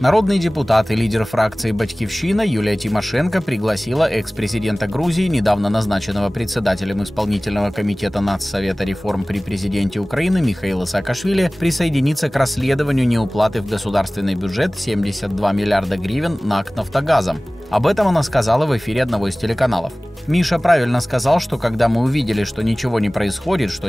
Народный депутат и лидер фракции «Батькивщина» Юлия Тимошенко пригласила экс-президента Грузии, недавно назначенного председателем исполнительного комитета Нацсовета реформ при президенте Украины Михаила Саакашвили, присоединиться к расследованию неуплаты в государственный бюджет 72 миллиарда гривен на НАК «Нафтогазом». Об этом она сказала в эфире одного из телеканалов. Миша правильно сказал, что когда мы увидели, что ничего не происходит, что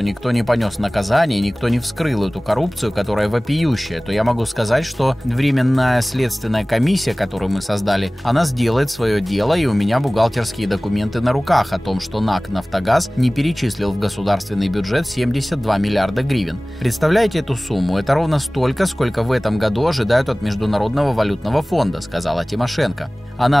никто не понес наказание, никто не вскрыл эту коррупцию, которая вопиющая, то я могу сказать, что временная следственная комиссия, которую мы создали, она сделает свое дело, и у меня бухгалтерские документы на руках о том, что НАК «Нафтогаз» не перечислил в государственный бюджет 72 миллиарда гривен. Представляете эту сумму? Это ровно столько, сколько в этом году ожидают от Международного валютного фонда, сказала Тимошенко. Она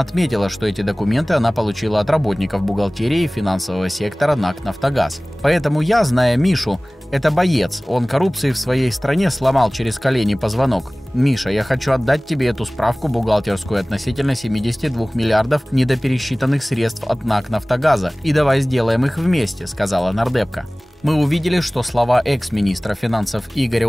отметила, что эти документы она получила от работников бухгалтерии финансового сектора НАК «Нафтогаз». Поэтому я, зная Мишу, это боец, он коррупции в своей стране сломал через колени позвонок. Миша, я хочу отдать тебе эту справку бухгалтерскую относительно 72 миллиардов недопересчитанных средств от НАК «Нафтогаза». И давай сделаем их вместе, сказала нардепка. Мы увидели, что слова экс-министра финансов Игоря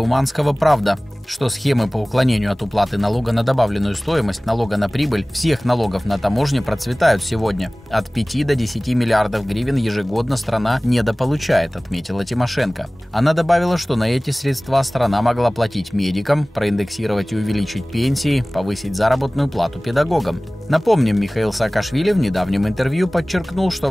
Уманского правда что схемы по уклонению от уплаты налога на добавленную стоимость, налога на прибыль, всех налогов на таможне процветают сегодня. От 5 до 10 миллиардов гривен ежегодно страна недополучает, отметила Тимошенко. Она добавила, что на эти средства страна могла платить медикам, проиндексировать и увеличить пенсии, повысить заработную плату педагогам. Напомним, Михаил Саакашвили в недавнем интервью подчеркнул, что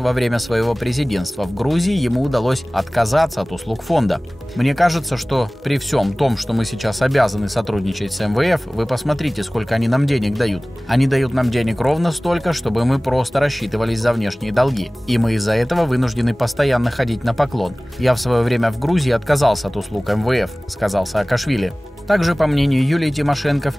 во время своего президентства в Грузии ему удалось отказаться от услуг фонда. Мне кажется, что при всем том, что мы сейчас обязаны сотрудничать с МВФ, вы посмотрите, сколько они нам денег дают. Они дают нам денег ровно столько, чтобы мы просто рассчитывались за внешние долги. И мы из-за этого вынуждены постоянно ходить на поклон. Я в свое время в Грузии отказался от услуг МВФ, сказал Саакашвили. Также, по мнению Юлии Тимошенко, в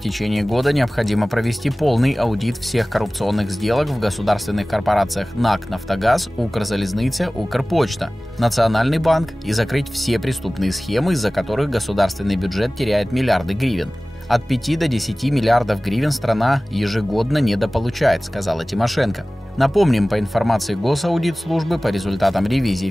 течение года необходимо провести полный аудит всех коррупционных сделок в государственных корпорациях НАК «Нафтогаз», «Укрзалезница», «Укрпочта», Национальный банк и закрыть все преступные схемы, из-за которых государственный бюджет теряет миллиарды гривен. От 5 до 10 миллиардов гривен страна ежегодно недополучает, сказала Тимошенко. Напомним, по информации Госаудитслужбы, по результатам ревизии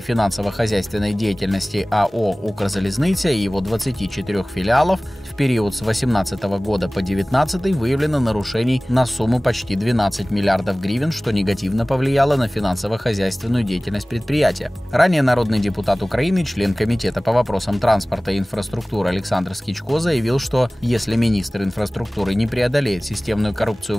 финансово-хозяйственной деятельности АО «Укрзалезница» и его 24 филиалов в период с 2018 года по 2019 выявлено нарушений на сумму почти 12 миллиардов гривен, что негативно повлияло на финансово-хозяйственную деятельность предприятия. Ранее народный депутат Украины, член Комитета по вопросам транспорта и инфраструктуры Александр Скичко заявил, что если министр инфраструктуры не преодолеет системную коррупцию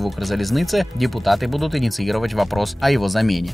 в Укрзалезнице, депутаты будут инициировать вопрос о его замене.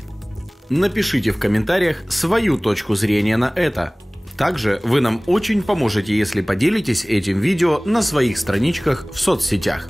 Напишите в комментариях свою точку зрения на это. Также вы нам очень поможете, если поделитесь этим видео на своих страничках в соцсетях.